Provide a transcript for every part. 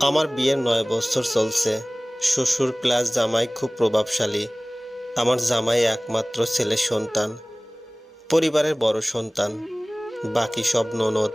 আমার বিয়ের নয় বছর চলছে। শ্বশুর প্লাস জামাই খুব প্রভাবশালী। আমার জামাই একমাত্র ছেলে সন্তান। পরিবারের বড় সন্তান। বাকি সব ননদ।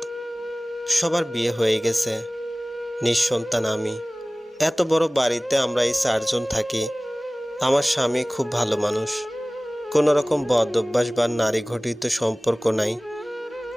সবার বিয়ে হয়ে গেছে। নিঃসন্তান আমি। এত বড় বাড়িতে আমরা এই চারজন থাকি। আমার স্বামী খুব ভালো মানুষ। কোনো রকম বদ অভ্যাস বা নারী ঘটিত সম্পর্ক নাই।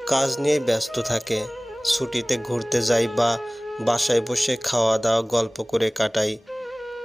কাজ নিয়ে ব্যস্ত থাকে। ছুটিতে ঘুরতে যাই বা বাসায় বসে খাওয়া দাওয়া গল্প করে কাটাই।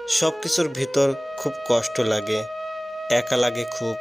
সব কিছুর ভিতর খুব কষ্ট লাগে, একা লাগে খুব।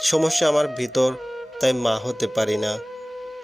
সমস্যা আমার ভিতর, তাই মা হতে পারি না।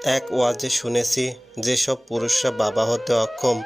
এক ওয়াজে শুনেছি যেসব পুরুষরা বাবা হতে অক্ষম,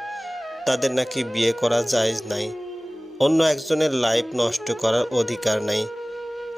তাদের নাকি বিয়ে করা যায় নাই। অন্য একজনের লাইফ নষ্ট করার অধিকার নাই।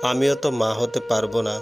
আমিও তো মা হতে পারব না।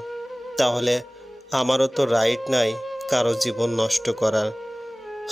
তাহলে আমারও তো রাইট নাই কারও জীবন নষ্ট করার।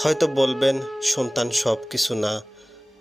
হয়তো বলবেন, সন্তান সব কিছু না।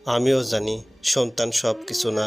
আমিও জানি, সন্তান সব কিছু না।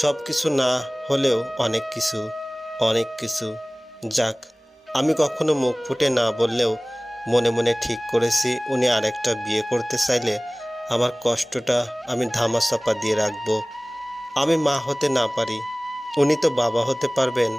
সব কিছু না হলেও অনেক কিছু অনেক কিছু। যাক, আমি কখনো মুখ ফুটে না বললেও মনে মনে ঠিক করেছি, উনি আরেকটা বিয়ে করতে চাইলে আমার কষ্টটা আমি ধামাচাপা দিয়ে রাখব। আমি মা হতে না পারি, উনি তো বাবা হতে পারবেন।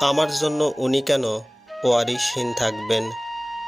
আমার জন্য উনি কেন ওয়ারিশহীন থাকবেন?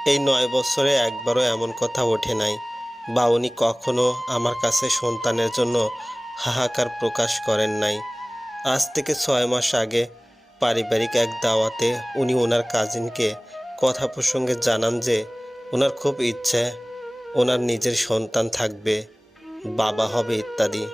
এই নয় বছরে একবারও এমন কথা ওঠে নাই। বা উনি কখনো আমার কাছে সন্তানের জন্য হাহাকার প্রকাশ করেন নাই। আজ থেকে ছয় মাস আগে পারিবারিক এক দাওয়াতে উনি ওনার কাজিনকে কথা প্রসঙ্গে জানান যে, ওনার খুব ইচ্ছে, ওনার নিজের সন্তান থাকবে, বাবা হবে, ইত্যাদি।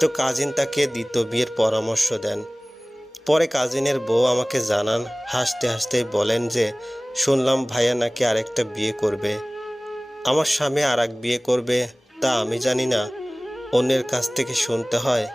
তো কাজিন তাকে দ্বিতীয় বিয়ের পরামর্শ দেন। পরে কাজিনের বউ আমাকে জানান, হাসতে হাসতেই বলেন যে শুনলাম ভাইয়া নাকি আরেকটা বিয়ে করবে। আমার স্বামী আর এক বিয়ে করবে, তা আমি জানি না। অন্যের কাছ থেকে শুনতে হয়।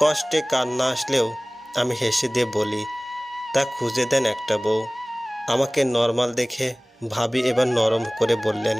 কষ্টে কান্না আসলেও আমি হেসে দিয়ে বলি, তা খুঁজে দেন একটা বউ। আমাকে নর্মাল দেখে ভাবি এবার নরম করে বললেন,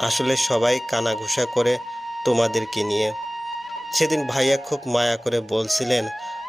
আসলে সবাই কানাঘুষা করে তোমাদেরকে নিয়ে। সেদিন ভাইয়া খুব মায়া করে বলছিলেন,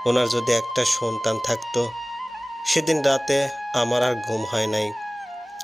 ওনার যদি একটা সন্তান থাকতো সেদিন রাতে আমার আর ঘুম হয় নাই।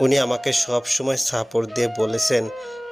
উনি আমাকে সব সময় সাপোর্ট দিয়ে বলেছেন,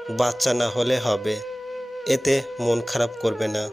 বাচ্চা না হলে হবে। এতে মন খারাপ করবে না।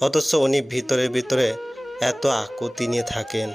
অথচ উনি ভিতরে ভিতরে এত আকুতি নিয়ে থাকেন।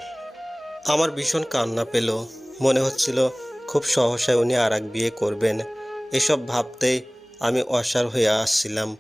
আমার ভীষণ কান্না পেল। মনে হচ্ছিল খুব সহসায় উনি আর এক বিয়ে করবেন। এসব ভাবতেই আমি অসার হয়ে আসছিলাম।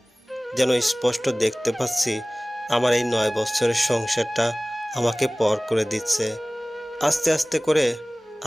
যেন স্পষ্ট দেখতে পাচ্ছি আমার এই নয় বছরের সংসারটা আমাকে পর করে দিচ্ছে। আস্তে আস্তে করে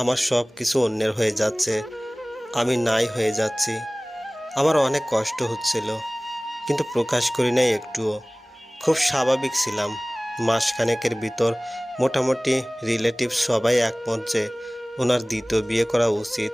আমার সব কিছু অন্যের হয়ে যাচ্ছে। আমি নাই হয়ে যাচ্ছি। আমার অনেক কষ্ট হচ্ছিল, কিন্তু প্রকাশ করি নাই একটুও। খুব স্বাভাবিক ছিলাম। মাসখানেকের ভিতর মোটামুটি রিলেটিভ সবাই একমত যে ওনার দ্বিতীয় বিয়ে করা উচিত।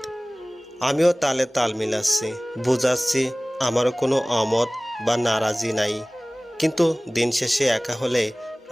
আমিও তালে তাল মিলাচ্ছি, বোঝাচ্ছি আমারও কোনো অমত বা নারাজি নাই। কিন্তু দিন শেষে একা হলে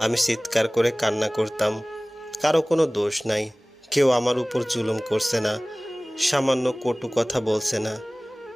আমি চিৎকার করে কান্না করতাম। কারও কোনো দোষ নাই। কেউ আমার উপর জুলুম করছে না, সামান্য কটু কথা বলছে না।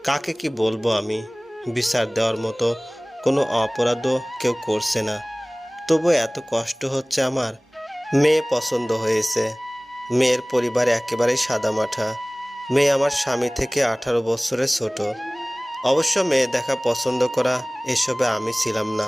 কাকে কি বলব আমি? বিচার দেওয়ার মতো কোনো অপরাধও কেউ করছে না। তবু এত কষ্ট হচ্ছে আমার। মেয়ে পছন্দ হয়েছে। মেয়ের পরিবার একেবারেই সাদামাঠা। মেয়ে আমার স্বামী থেকে আঠারো বছরের ছোট। অবশ্য মেয়ে দেখা পছন্দ করা এসবে আমি ছিলাম না।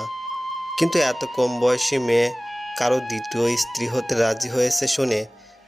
কিন্তু এত কম বয়সী মেয়ে কারও দ্বিতীয় স্ত্রী হতে রাজি হয়েছে শুনে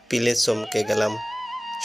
পিলে চমকে গেলাম।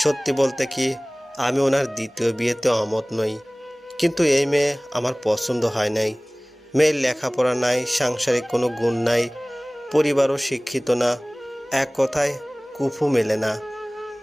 সত্যি বলতে কি, আমি ওনার দ্বিতীয় বিয়েতে অমত নই। কিন্তু এই মেয়ে আমার পছন্দ হয় নাই। মেয়ের লেখাপড়া নাই, সাংসারিক কোনো গুণ নাই, পরিবারও শিক্ষিত না, এক কথায় কুফু মেলে না।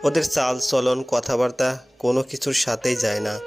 ওদের চাল চলন, কথাবার্তা কোনো কিছুর সাথেই যায় না।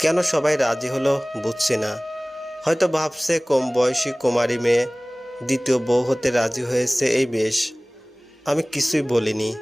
কেন সবাই রাজি হলো বুঝছি না। হয়তো ভাবছে কম বয়সী কুমারী মেয়ে দ্বিতীয় বউ হতে রাজি হয়েছে এই বেশ। আমি কিছুই বলিনি।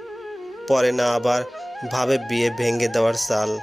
পরে না আবার ভাবে বিয়ে ভেঙে দেওয়ার চাল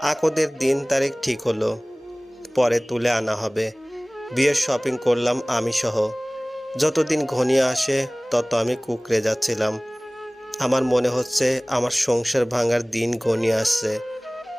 আকদের দিন তারিখ ঠিক হলো। পরে তুলে আনা হবে। বিয়ের শপিং করলাম আমি সহ। যতদিন ঘনিয়ে আসে, তত আমি কুকড়ে যাচ্ছিলাম। আমার মনে হচ্ছে আমার সংসার ভাঙার দিন ঘনিয়ে আসছে।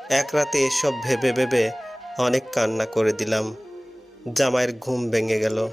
এক রাতে এসব ভেবে ভেবে অনেক কান্না করে দিলাম। জামাইয়ের ঘুম ভেঙে গেল।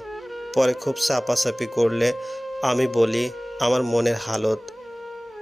পরে খুব চাপাচাপি করলে আমি বলি, আমার মনের হালত।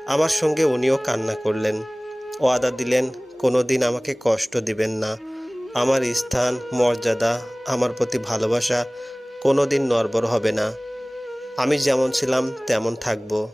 আমার সঙ্গে উনিও কান্না করলেন। ওয়াদা দিলেন কোনো দিন আমাকে কষ্ট দিবেন না। আমার স্থান, মর্যাদা, আমার প্রতি ভালোবাসা কোনো দিন নড়বড় হবে না। আমি যেমন ছিলাম, তেমন থাকব।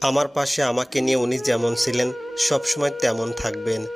আমার পাশে আমাকে নিয়ে উনি যেমন ছিলেন, সবসময় তেমন থাকবেন।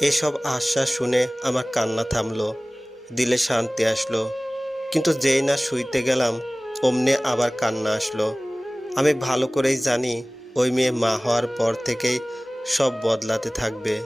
এসব আশ্বাস শুনে আমার কান্না থামলো। দিলে শান্তি আসলো। কিন্তু যেই না শুইতে গেলাম, অমনে আবার কান্না আসলো। আমি ভালো করেই জানি ওই মেয়ে মা হওয়ার পর থেকেই সব বদলাতে থাকবে।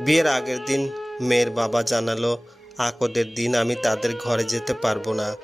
বিয়ের আগের দিন মেয়ের বাবা জানালো, আকদের দিন আমি তাদের ঘরে যেতে পারব না।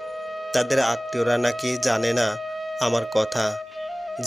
তাদের আত্মীয়রা নাকি জানে না আমার কথা।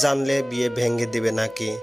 জানলে বিয়ে ভেঙে দিবে নাকি?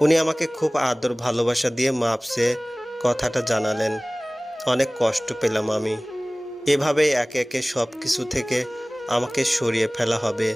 উনি আমাকে খুব আদর ভালোবাসা দিয়ে মাপসে কথাটা জানালেন। অনেক কষ্ট পেলাম আমি। এভাবেই একে একে সব কিছু থেকে আমাকে সরিয়ে ফেলা হবে।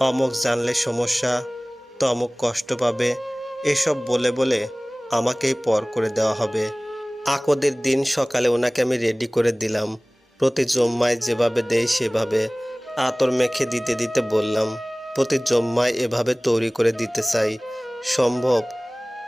অমুক জানলে সমস্যা, তমুক কষ্ট পাবে, এসব বলে বলে আমাকেই পর করে দেওয়া হবে। আকদের দিন সকালে ওনাকে আমি রেডি করে দিলাম। প্রতি জম্মায় যেভাবে দেই সেভাবে আতর মেখে দিতে দিতে বললাম, প্রতি জম্মায় এভাবে তৈরি করে দিতে চাই। সম্ভব?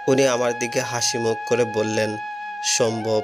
উনি আমার দিকে হাসি মুখ করে বললেন, সম্ভব।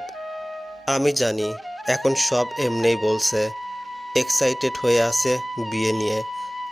আমি জানি। এখন সব এমনিই বলছে। এক্সাইটেড হয়ে আছে বিয়ে নিয়ে।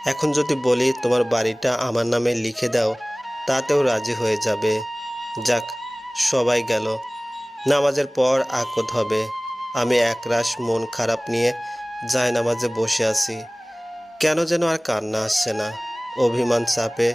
এখন যদি বলি তোমার বাড়িটা আমার নামে লিখে দাও, তাতেও রাজি হয়ে যাবে। যাক, সবাই গেল। নামাজের পর আকদ হবে। আমি একরাশ মন খারাপ নিয়ে যায় নামাজে বসে আছি। কেন যেন আর কান্না আসছে না। অভিমান চাপে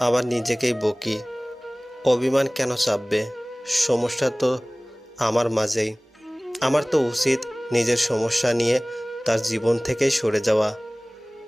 আবার নিজেকেই বকি। অভিমান কেন চাপবে? সমস্যা তো আমার মাঝেই। আমার তো উচিত নিজের সমস্যা নিয়ে তার জীবন থেকেই সরে যাওয়া।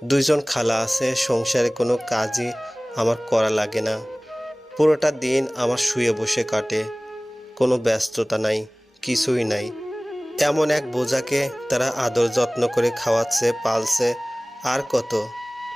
দুইজন খালা আছে, সংসারে কোনো কাজই আমার করা লাগে না। পুরোটা দিন আমার শুয়ে বসে কাটে। কোনো ব্যস্ততা নাই, কিছুই নাই। এমন এক বোঝাকে তারা আদর যত্ন করে খাওয়াচ্ছে, পালছে, আর কত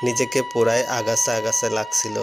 নিজেকে পুরাই আগাছা আগাছা লাগছিল।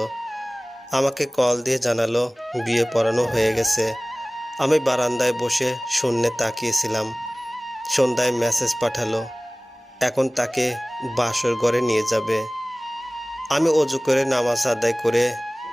আমাকে কল দিয়ে জানালো, বিয়ে পড়ানো হয়ে গেছে। আমি বারান্দায় বসে শূন্যে তাকিয়েছিলাম। সন্ধ্যায় মেসেজ পাঠালো, এখন তাকে বাসর ঘরে নিয়ে যাবে। আমি অজু করে নামাজ আদায় করে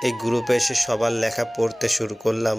এই গ্রুপে এসে সবার লেখা পড়তে শুরু করলাম।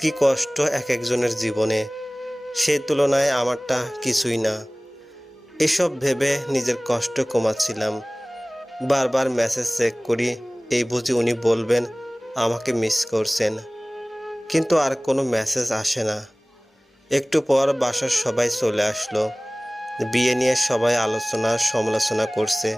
কি কষ্ট এক একজনের জীবনে সেই তুলনায় আমারটা কিছুই না। এসব ভেবে নিজের কষ্ট কমাচ্ছিলাম। বারবার মেসেজ চেক করি, এই বুঝি উনি বলবেন, আমাকে মিস করছেন। কিন্তু আর কোনো মেসেজ আসে না। একটু পর বাসার সবাই চলে আসলো। বিয়ে নিয়ে সবাই আলোচনা, সমালোচনা করছে।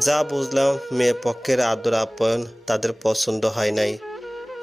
যা বুঝলাম মেয়ে পক্ষের আদর আপ্যায়ন তাদের পছন্দ হয় নাই।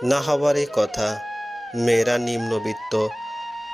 না হবারই কথা, মেয়েরা নিম্নবিত্ত।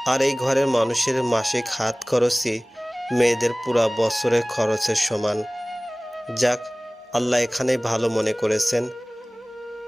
আর এই ঘরের মানুষের মাসিক হাত খরচই মেয়েদের পুরা বছরের খরচের সমান। যাক, আল্লাহ এখানে ভালো মনে করেছেন।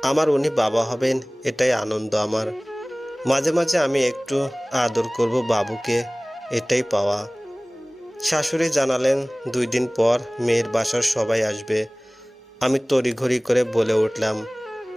আমার উনি বাবা হবেন, এটাই আনন্দ আমার। মাঝে মাঝে আমি একটু আদর করব বাবুকে, এটাই পাওয়া। শাশুড়ি জানালেন, দুই দিন পর মেয়ের বাসার সবাই আসবে। আমি তড়িঘড়ি করে বলে উঠলাম,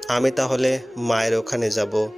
আমি তাহলে মায়ের ওখানে যাব।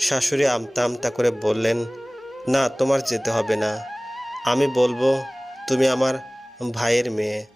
শাশুড়ি আমতা আমতা করে বললেন, না, তোমার যেতে হবে না। আমি বলব, তুমি আমার ভাইয়ের মেয়ে।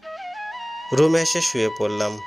রুমে এসে শুয়ে পড়লাম।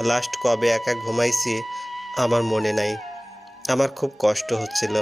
লাস্ট কবে একা ঘুমাইছি, আমার মনে নাই। আমার খুব কষ্ট হচ্ছিল।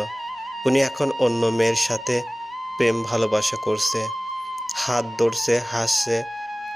উনি এখন অন্য মেয়ের সাথে প্রেম ভালোবাসা করছে, হাত ধরছে, হাসছে,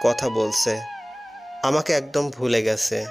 কথা বলছে। আমাকে একদম ভুলে গেছে।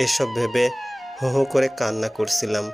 এসব ভেবে হু হু করে কান্না করছিলাম।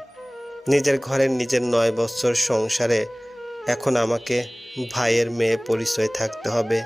নিজের ঘরের নিজের নয় বছর সংসারে এখন আমাকে ভাইয়ের মেয়ে পরিচয় থাকতে হবে।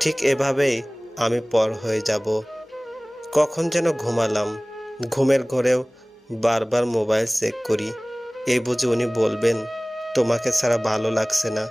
ঠিক এভাবেই আমি পর হয়ে যাব। কখন যেন ঘুমালাম। ঘুমের ঘরেও বারবার মোবাইল চেক করি। এই বুঝে উনি বলবেন, তোমাকে ছাড়া ভালো লাগছে না।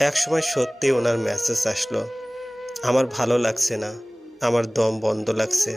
একসময় সত্যি ওনার মেসেজ আসলো, আমার ভালো লাগছে না, আমার দম বন্ধ লাগছে।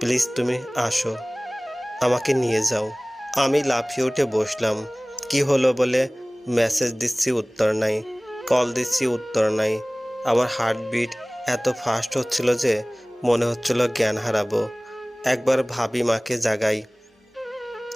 প্লিজ তুমি আসো, আমাকে নিয়ে যাও। আমি লাফিয়ে উঠে বসলাম। কি হলো বলে? মেসেজ দিচ্ছি, উত্তর নাই। কল দিচ্ছি, উত্তর নাই। আমার হার্টবিট এত ফাস্ট হচ্ছিল যে মনে হচ্ছিল জ্ঞান হারাবো। একবার ভাবি মাকে জাগাই।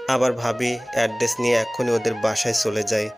আবার ভাবি অ্যাড্রেস নিয়ে এক্ষুনি ওদের বাসায় চলে যাই।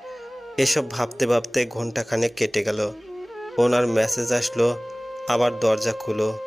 এসব ভাবতে ভাবতে ঘন্টাখানেক কেটে গেল। ওনার মেসেজ আসলো, আবার দরজা খুলো।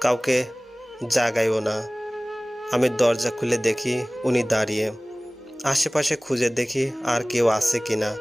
কাউকে জাগাইও না। আমি দরজা খুলে দেখি উনি দাঁড়িয়ে। আশেপাশে খুঁজে দেখি আর কেউ আছে কি না।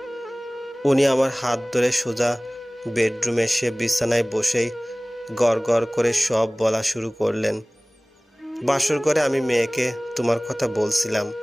উনি আমার হাত ধরে সোজা বেডরুমে এসে বিছানায় বসেই গড় করে সব বলা শুরু করলেন। বাসর করে আমি মেয়েকে তোমার কথা বলছিলাম।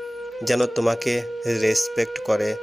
যেন তোমাকে রেসপেক্ট করে।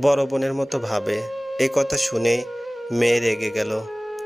বড় বোনের মতো ভাবে। এই কথা শুনেই মেয়ে রেগে গেল।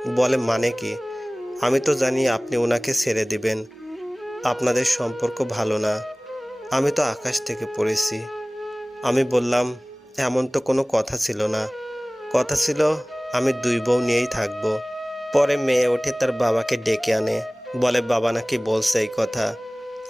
বলে মানে কি? আমি তো জানি আপনি ওনাকে ছেড়ে দিবেন। আপনাদের সম্পর্ক ভালো না। আমি তো আকাশ থেকে পড়েছি। আমি বললাম, এমন তো কোনো কথা ছিল না। কথা ছিল, আমি দুই বউ নিয়েই থাকব। পরে মেয়ে ওঠে তার বাবাকে ডেকে আনে। বলে, বাবা নাকি বলছে এই কথা।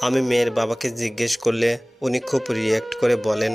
আমি মেয়ের বাবাকে জিজ্ঞেস করলে উনি খুব রিয়েক্ট করে বলেন,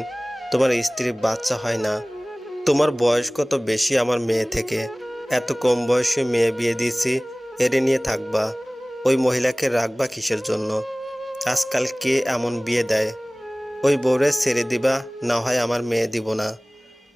তোমার স্ত্রীর বাচ্চা হয় না। তোমার বয়স কত বেশি আমার মেয়ে থেকে? এত কম বয়সে মেয়ে বিয়ে দিয়েছি এড়ে নিয়ে থাকবা। ওই মহিলাকে রাখবা কিসের জন্য? আজকাল কে এমন বিয়ে দেয়? ওই বউরে ছেড়ে দিবা, না হয় আমার মেয়ে দিব না।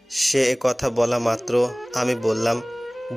সে এ কথা বলা মাত্র আমি বললাম,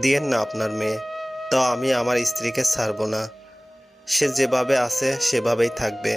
দিয়েন না আপনার মেয়ে, তাও আমি আমার স্ত্রীকে ছাড়বো না। সে যেভাবে আছে, সেভাবেই থাকবে।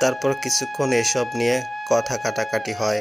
তারপর কিছুক্ষণ এসব নিয়ে কথা কাটাকাটি হয়।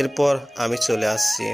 এরপর আমি চলে আসছি।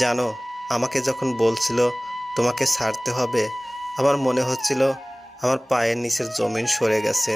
জানো, আমাকে যখন বলছিল তোমাকে ছাড়তে হবে, আমার মনে হচ্ছিল আমার পায়ের নিচের জমিন সরে গেছে।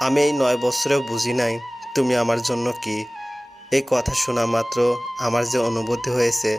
আমি এই নয় বছরেও বুঝি নাই তুমি আমার জন্য কি। এই কথা শোনা মাত্র আমার যে অনুভূতি হয়েছে,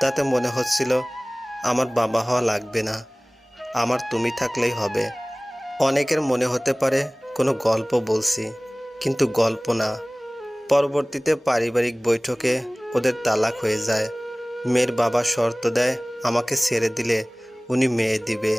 তাতে মনে হচ্ছিল আমার বাবা হওয়া লাগবে না। আমার তুমি থাকলেই হবে। অনেকের মনে হতে পারে কোনো গল্প বলছি, কিন্তু গল্প না। পরবর্তীতে পারিবারিক বৈঠকে ওদের তালাক হয়ে যায়। মেয়ের বাবা শর্ত দেয়, আমাকে ছেড়ে দিলে উনি মেয়ে দিবে।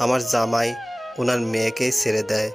আমার জামাই ওনার মেয়েকেই ছেড়ে দেয়।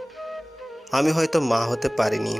আমি হয়তো মা হতে পারিনি,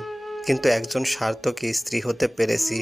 কিন্তু একজন সার্থক স্ত্রী হতে পেরেছি।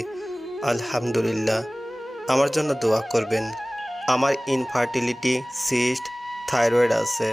আলহামদুলিল্লাহ। আমার জন্য দোয়া করবেন। আমার ইনফার্টিলিটি সিস্ট থাইরয়েড আছে।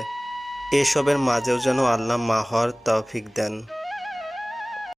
এসবের মাঝেও যেন আল্লাহ মাহর তৌফিক দেন।